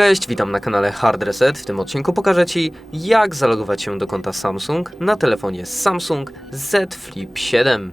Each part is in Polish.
Cześć, witam na kanale Hard Reset. W tym odcinku pokażę Ci, jak zalogować się do konta Samsung na telefonie Samsung Z Flip 7.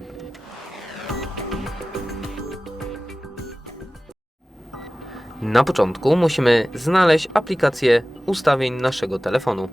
Na początku musimy znaleźć aplikację ustawień naszego telefonu.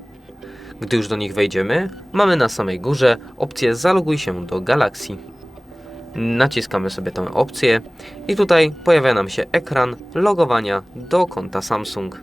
Gdy już do nich wejdziemy, mamy na samej górze opcję Zaloguj się do Galaxy. Naciskamy sobie tę opcję i tutaj pojawia nam się ekran logowania do konta Samsung.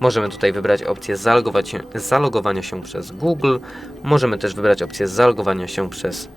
Możemy tutaj wybrać opcję zalogować zalogowania się przez Google. Możemy też wybrać opcję zalogowania się przez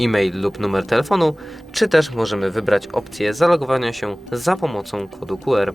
e-mail lub numer telefonu, czy też możemy wybrać opcję zalogowania się za pomocą kodu QR.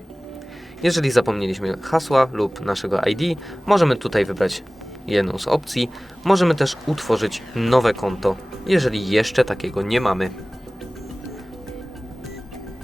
Jeżeli zapomnieliśmy hasła lub naszego ID, możemy tutaj wybrać jedną z opcji. Możemy też utworzyć nowe konto, jeżeli jeszcze takiego nie mamy.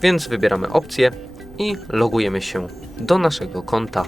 Więc wybieramy opcję i logujemy się do naszego konta.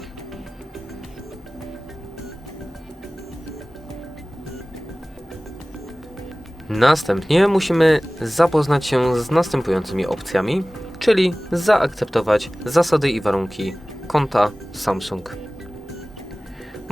Następnie musimy zapoznać się z następującymi opcjami, czyli zaakceptować zasady i warunki konta Samsung.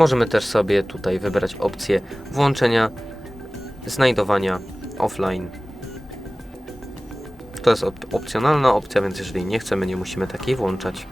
Możemy też sobie tutaj wybrać opcję włączenia znajdowania offline. To jest op- opcjonalna opcja, więc jeżeli nie chcemy, nie musimy takiej włączać.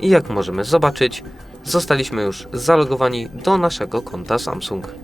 I jak możemy zobaczyć, zostaliśmy już zalogowani do naszego konta Samsung.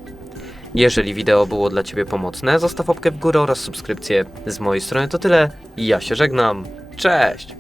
Jeżeli wideo było dla Ciebie pomocne, zostaw łapkę w górę oraz subskrypcję. Z mojej strony to tyle. Ja się żegnam. Cześć!